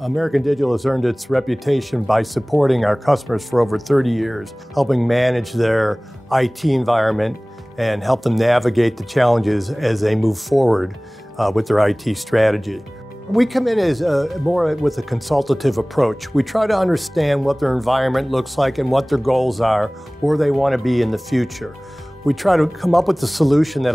American Digital has earned its reputation by supporting our customers for over 30 years, helping manage their IT environment and help them navigate the challenges as they move forward uh, with their IT strategy. We come in as a, more with a consultative approach. We try to understand what their environment looks like and what their goals are, where they want to be in the future. We try to come up with a solution that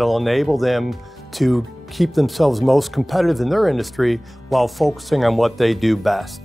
will enable them to keep themselves most competitive in their industry while focusing on what they do best.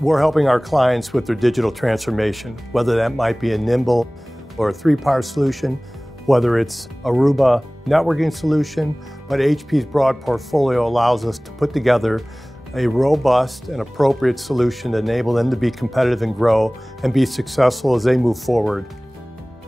We're helping our clients with their digital transformation, whether that might be a nimble or a 3PAR solution, whether it's Aruba networking solution, but HP's broad portfolio allows us to put together a robust and appropriate solution to enable them to be competitive and grow and be successful as they move forward.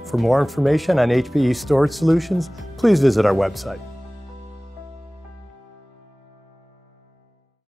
For more information on HPE storage solutions, please visit our website.